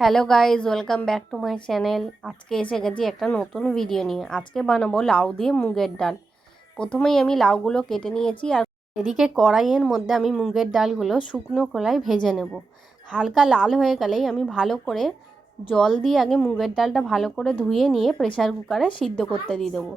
Hello guys welcome back to my channel. আজকে এসে গেছি একটা নতুন ভিডিও নিয়ে। আজকে বানাবো লাউ দিয়ে মুগের ডাল। প্রথমেই আমি লাউগুলো কেটে নিয়েছি আর এদিকে কড়াইয়ের মধ্যে আমি মুগের ডালগুলো শুকনো কলায় ভেজে নেব। হালকা লাল হয়ে গেলেই আমি ভালো করে জল দিয়ে আগে মুগের ডালটা ভালো করে ধুয়ে নিয়ে প্রেশার কুকারে সিদ্ধ করতে দিয়ে দেবো।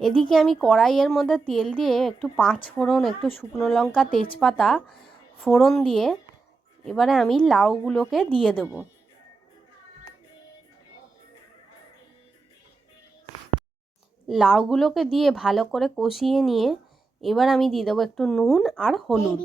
এদিকে আমি কড়াইয়ের মধ্যে তেল দিয়ে একটু পাঁচ ফোড়ন, একটু শুকনো লঙ্কা, তেজপাতা ফোড়ন দিয়ে এবারে আমি লাউগুলোকে দিয়ে দেবো। লাউগুলোকে দিয়ে ভালো করে কষিয়ে নিয়ে এবার আমি দিয়ে দেবো একটু নুন আর হলুদ।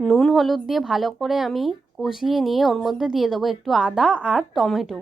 নুন হলুদ দিয়ে ভালো করে আমি কষিয়ে নিয়ে ওর মধ্যে দিয়ে দেবো একটু আদা আর টমেটো।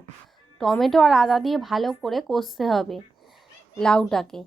টমেটো আর আদা দিয়ে ভালো করে কষতে হবে লাউটাকে।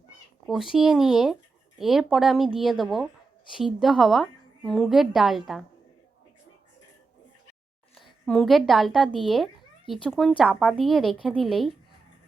কষিয়ে নিয়ে এরপরে আমি দিয়ে দেবো সিদ্ধ হওয়া মুগের ডালটা। মুগের ডালটা দিয়ে কিছুক্ষণ চাপা দিয়ে রেখে দিলেই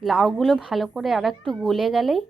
লাউগুলো ভালো করে আর একটু গলে গেলেই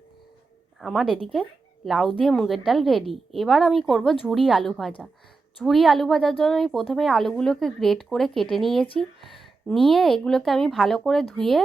আমার এদিকে লাউ দিয়ে মুগের ডাল রেডি এবার আমি করব ঝুড়ি আলু ভাজা। ঝুড়ি আলু ভাজার জন্য আমি প্রথমে আলুগুলোকে গ্রেট করে কেটে নিয়েছি। নিয়ে এগুলোকে আমি ভালো করে ধুয়ে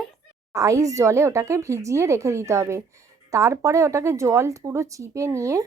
আইস জলে ওটাকে ভিজিয়ে রেখে দিতে হবে। তারপরে ওটাকে জল পুরো চিপে নিয়ে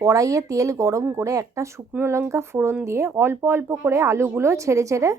কড়াইয়ে তেল গরম করে একটা শুকনো লঙ্কা ফোড়ন দিয়ে অল্প অল্প করে আলুগুলো ছেড়ে ছেড়ে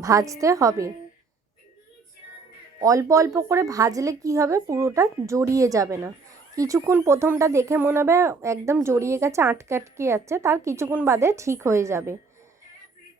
ভাজতে হবে। অল্প অল্প করে ভাজলে কি হবে? পুরোটা জড়িয়ে যাবে না। কিছুক্ষণ প্রথমটা দেখে মনে হবে একদম জড়িয়ে গেছে, আটকে আটকে যাচ্ছে তার কিছুক্ষণ বাদে ঠিক হয়ে যাবে।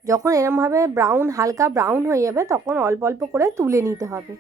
যখন এরমভাবে ব্রাউন হালকা ব্রাউন হয়ে যাবে, তখন অল্প অল্প করে তুলে নিতে হবে।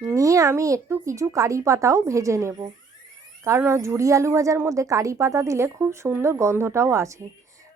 নিয়ে আমি একটু কিছু কারি পাতাও ভেজে নেব। কারণ ঝুড়ি আলু ভাজার মধ্যে কারি পাতা দিলে খুব সুন্দর গন্ধটাও আছে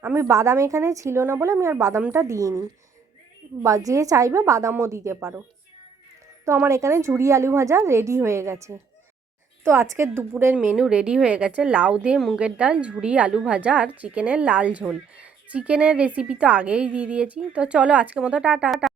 আমি বাদাম এখানে ছিল না বলে আমি আর বাদামটা দিইনি। বা যে চাইবে বাদামও দিতে পারো। তো আমার এখানে ঝুড়ি আলু ভাজা রেডি হয়ে গেছে। তো আজকের দুপুরের মেনু রেডি হয়ে গেছে। লাউ দিয়ে মুগের ডাল ঝুড়ি আলু ভাজা আর চিকেনের লাল ঝোল। চিকেনের রেসিপি তো আগেই দিয়ে দিয়েছি। তো চলো আজকের মতো টাটা।